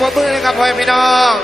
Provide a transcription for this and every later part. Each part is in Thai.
ปรบมือเลยครับพ่อพี่น้อง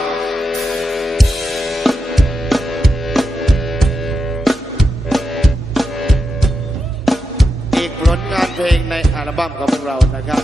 อีกผลงานเพลงในอัลบั้มของพวกเรานะครับ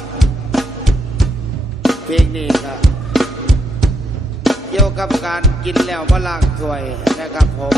เพลงนี้ครับเกี่ยวกับการกินแล้วมาล้างถ้วยนะครับผม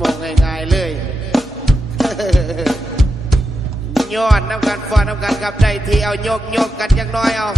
มองง่ายๆเลยย้อนน้ำกันฟอนน้ำกันครับได้ที่เอาโยกโยกกันยังน้อยเอา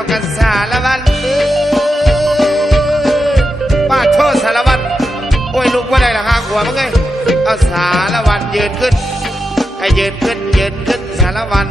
วกันสารวันเอ้ยป้าโทษสารวันโอ้ยลูกว่าได้ละห้าขวบมั้งไงเอาสารวันยืนขึ้นไอ้ยืนขึ้นยืนขึ้นสารวัน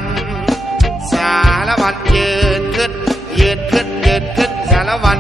สารวันยืนขึ้น ยืนขึ้นยืนขึ้นสารวัน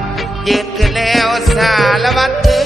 ยืนขึ้นแล้วสารวันเอ้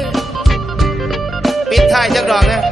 ยปิดท้ายจักดอกนะ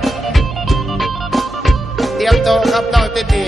เตรียมตัวครับน้องเต้นดี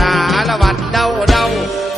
สารวัตรเดาเดาเดา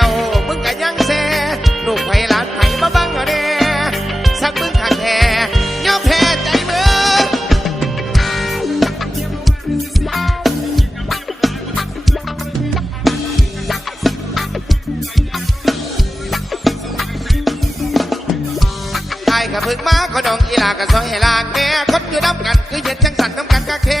พึ่งมาขนองอีหลากับซอยให้ลางแม่คนอยู่น้ำกันคือเห็นจังสันน้ำกันกะแค่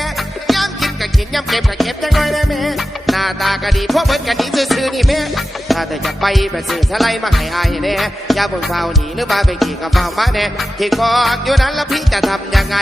ย่ำกินกับกินย่ำเก็บกับเก็บจังน้อยได้แม่หน้าตาก็ดีพวกเบิ้นกันนี้ซื่อๆนี่แม่ถ้าเธอจะไปไปซื้อทะไลมาให้อายแน่อย่าบนเฝ้าหนีหรือมาไปขี่กับเฝ้ามาแน่ที่กอกอยู่นั้นแล้วพี่จะทำยังไง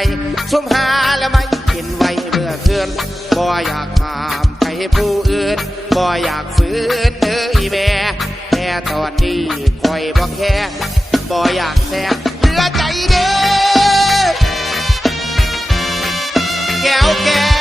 ซุ่มหาแล้วไม่กินไว้เมื่อคืนบ่อยากถามให้ผู้อื่นบ่อยากฝืนเด้ออีแม่แค่ตอนนี้คอยบ่แค่บ่อยากแซ่ ลือใจเด้อแก้วแก้ว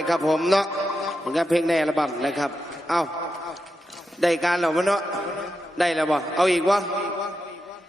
คุณหลายครับผมเนาะผลงานเพลงในอัลบั้มนะครับ เอาได้การแล้วมั้เนาะได้แล้วบ่เอาอีกวะ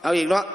เอาอีกเนาะ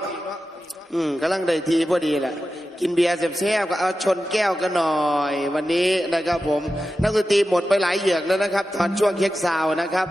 อืมกำลังได้ทีพอดีแหละกินเบียร์เสแซ่บก็เอาชนแก้วกันหน่อย วันนี้นะครับผม นักดนตรีหมดไปหลายเหยือกแล้วนะครับ ตอนช่วงเค้กซาวนะครับ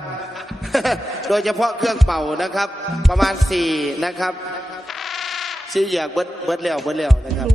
โดยเฉพาะเครื่องเป่านะครับ ประมาณสี่นะครับสี่เหยือกเบิดเบิดแล้วเบิดแล้วนะครับ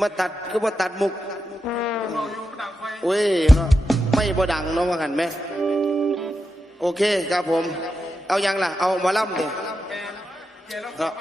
มาตัดคือมาตัดมุกโอ้ยเนาะไม่บ่ดังเนาะว่าหันไหมโอเคครับผม เอายังล่ะ เอาหมาล่ำดิเนาะ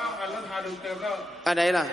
อันไหนล่ะ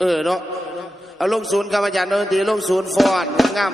เออเนาะเอาลงศูนย์ครับอาจารย์ดนตรีลงศูนย์ฟอนงาม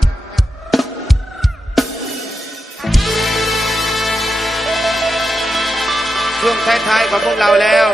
ช่วงท้ายๆของพวกเราแล้ว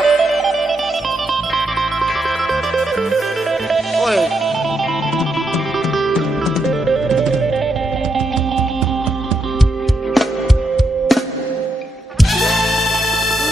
ย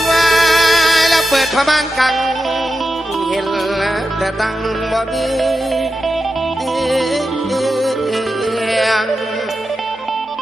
ว่าแล้วเปิดพม่านกัง เห็นแล้วแต่ตังบ่มีเอียง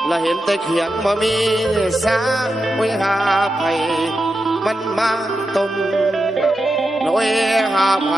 เราเห็นแต่เขียงบ่มีสางไว้หาไผมันมาต้มน้อยหาไผ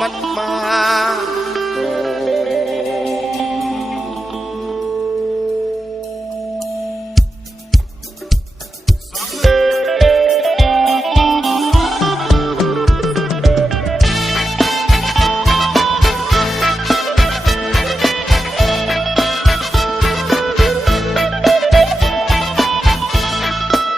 มัน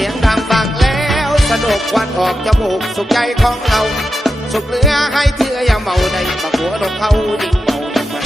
สียงดังฟังแล้วสนุกควันออกจมูกสุขใจของเรา สุขเหลือให้เถื่ออย่าเมาในบักหัวนกเขาดิ่งเมาดังมัน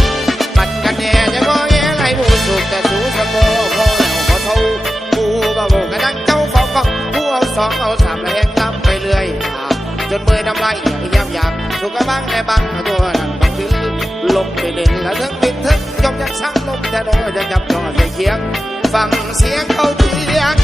ปัดกันแน่จะก็แย่ไรผู้สุขแต่สูสมโมพอแล้วขอเท่าผู้บ่าวกระดังเจ้าฟองฟองผู้เอาสองเอาสามแล้วแหงตามไปเรื่อยจนเมื่อน้ำลายเอียงยำยากสุกกระบังในบังตัวนั้นบังถือลมไปเล่นแล้วทั้งบิดทั้งยอมยักช่างลมแต่โดนจะจับจอใส่เคียงฟังเสียงเขาเทียง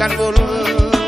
กัน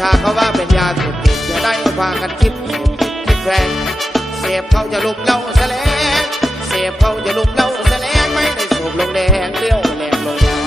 ชาเขาว่าเป็นยาเสพติดจะได้พากันคิดคิดแรงเสพเขาจะลุมเล่าแสลงเสพเขาจะลุมเล่าแสลงไม่ได้สูบลงแดงเลี้ยวแหลมลงยา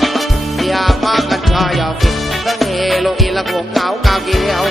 อย่ามากันชายอย่าฟิตเรื่องเฮโรอีนและผมเหงากาวเกี่ยว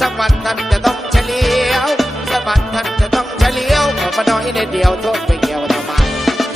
สักวันท่านจะต้องเฉลียวสักวันท่านจะต้องเฉลียวขอมาน้อยในเดียวโทษไปเกี่ยวทำไม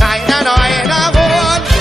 ขายหน้าหน่อยหน้าบน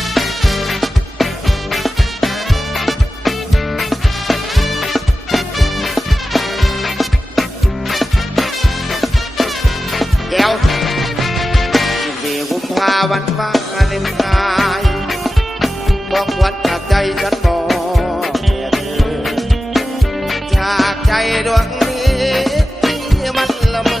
ใจดวงนี้มันละเมอ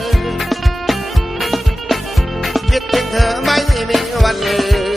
คิดถึงเธอไม่มีวันลืม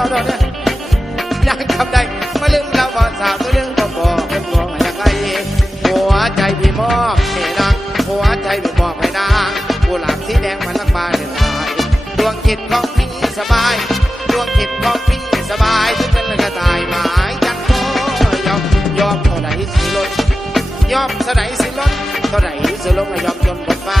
สลงยอมจนบนฟ้า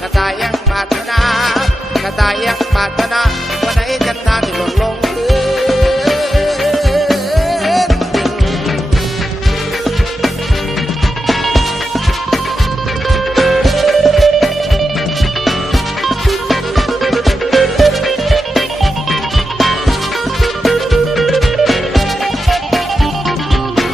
กระตายยังปาถนากระตายยังปาถนาวันไหนจันทราที่หล่นลง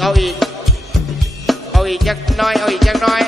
เอาอีก เอาอีกจักน้อย เอาอีกจักน้อย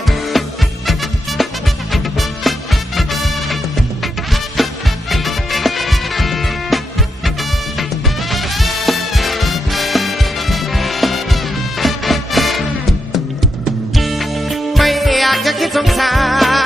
ไม่อยากจะคิดสงสา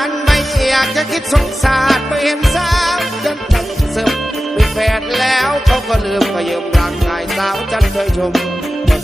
ร ไม่อยากจะคิดสงสารไม่เห็นสาวจนต้องซึมมีแฟนแล้วเขาก็ลืมก็ยืมร่างกายสาวจันเคยชม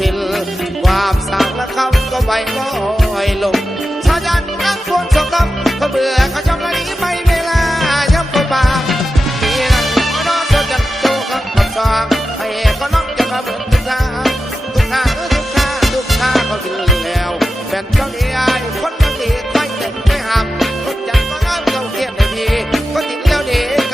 สิ้นความสากและคำก็ไปก็อ่อยลงชายันนั่งควนสกปรกก็เบื่อเขา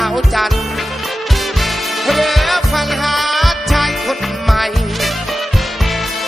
าวจันเพ้อฟันหาชายคนใหม่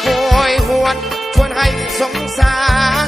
โหยหวนชวนให้สงสาร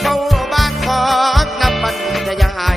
เข้าบ้านของน้ำมันจะใหญ่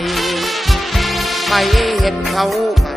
ใครเห็นเขาก็แห่ง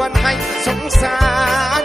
วนชวนให้สงสาร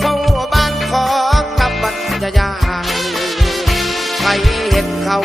เฝ้าบ้านของนับบัญจะยายใครเห็นเขา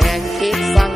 แม่งคิดสั่ง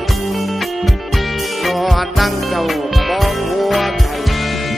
นอนนั่งเจ้ามองหัวใจ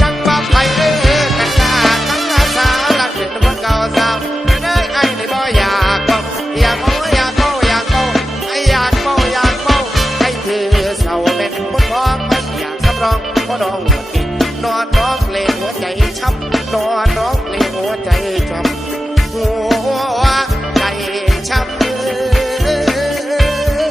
จังว่าไผเอ้ยกันหน้าตั้งอาสาลักเป็นคนเก่าสาวเอ้ยไอ้นี่บ่อยากเมาอยากเมาอยากเมาอยากเมาไอ้อยากเมาอยากเมาให้เธอเศร้าเป็นบนท้องไม่อยากสำรองเพราะน้อง